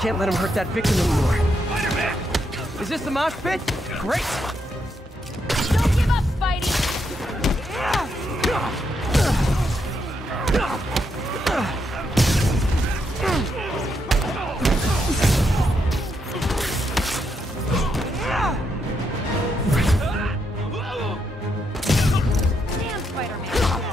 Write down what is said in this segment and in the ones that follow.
can't let him hurt that victim anymore. Is this the mosh pit? Great! Don't give up, Spidey!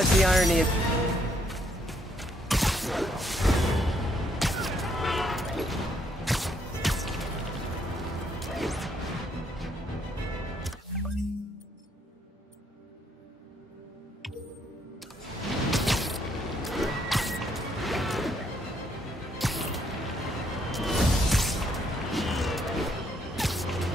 Realize the irony of...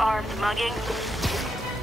armed mugging.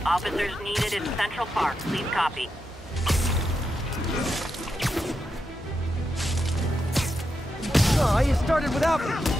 Officers needed in Central Park. Please copy. Oh, you started without me!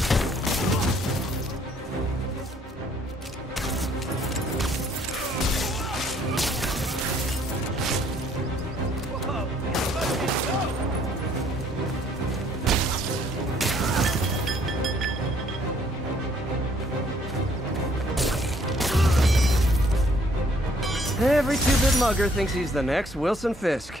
Every two-bit mugger thinks he's the next Wilson Fisk.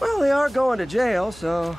Well, they are going to jail, so...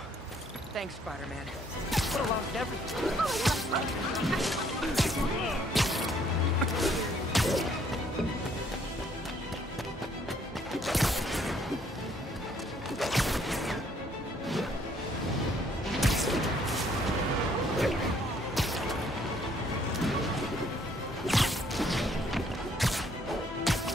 Thanks, Spider-Man. Would have lost everything.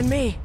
Don't me.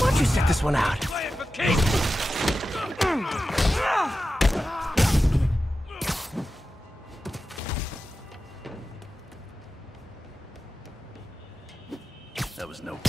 Why don't you set this one out? That was no...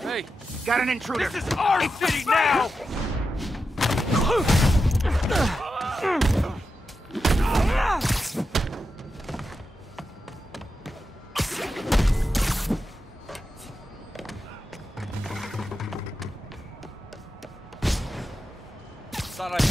Hey, got an intruder! This is our city now!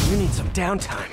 You need some downtime.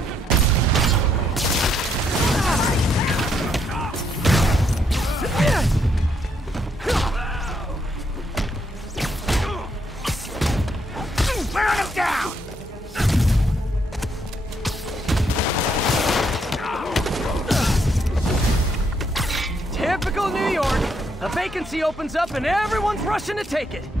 York. A vacancy opens up and everyone's rushing to take it.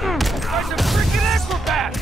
A freaking acrobat!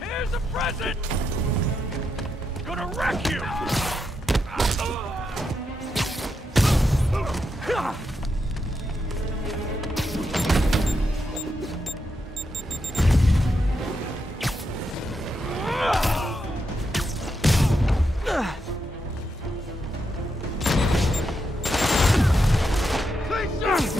Here's a present! Gonna wreck you!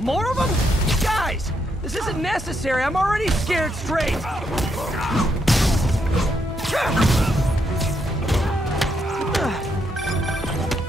More of them? Guys, this isn't necessary. I'm already scared straight.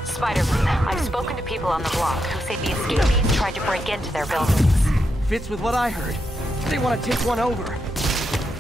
Spider-Man, I've spoken to people on the block who say the escapees tried to break into their buildings. Fits with what I heard. They want to take one over.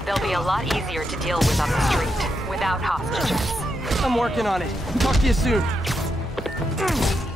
They'll be a lot easier to deal with on the street, without hostages. I'm working on it. Talk to you soon.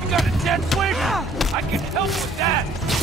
You got a dead swing? I can help with that!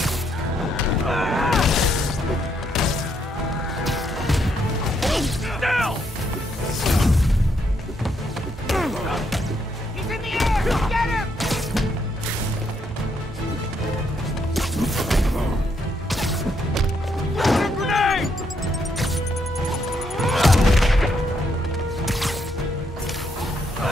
He's in the air! Get him!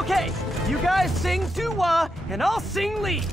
Okay, you guys sing doo-wah, and I'll sing lead.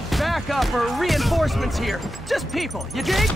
Have backup or reinforcements here. Just people, you dig?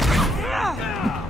How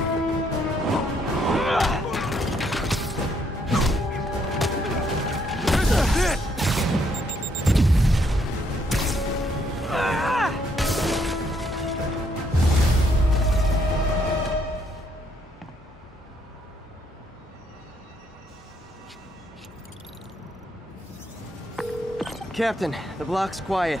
Captain. The block's quiet.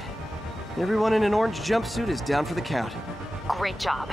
Everyone in an orange jumpsuit is down for the count. Great job.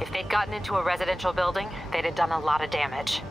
If they'd gotten into a residential building, they'd have done a lot of damage.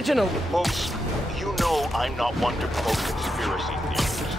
Pigeon a... Folks, you know I'm not one to promote conspiracy theories.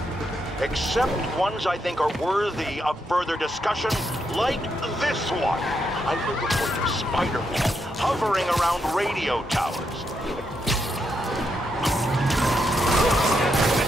Except ones I think are worthy of further discussion, like this one. I will report of Spider-Man hovering around radio towers.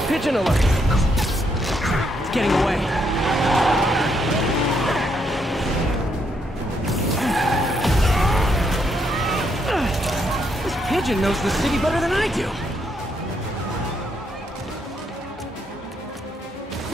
Pigeon alert! It's getting away. Pigeon knows the city better than I do.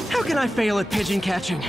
How can I fail at pigeon catching?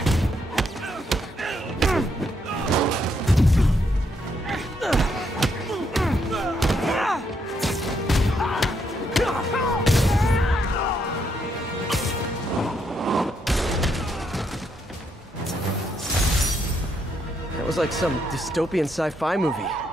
That was like some dystopian sci-fi movie.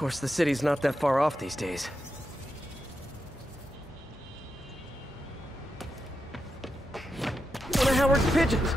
Of course, the city's not that far off these days. One of Howard's pigeons!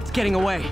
It's getting away.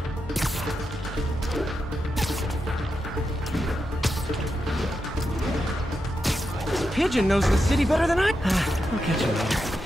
This pigeon knows the city better than I... I'll catch him later.